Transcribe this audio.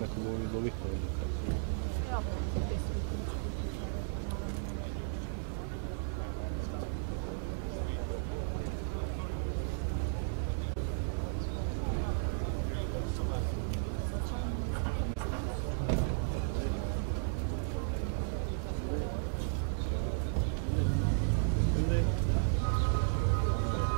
nekому ovi lovi to. Ja.